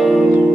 Amen.